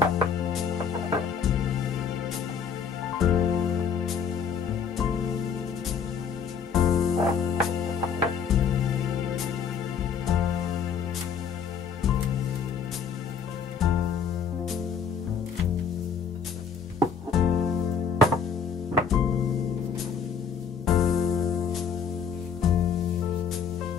Bye.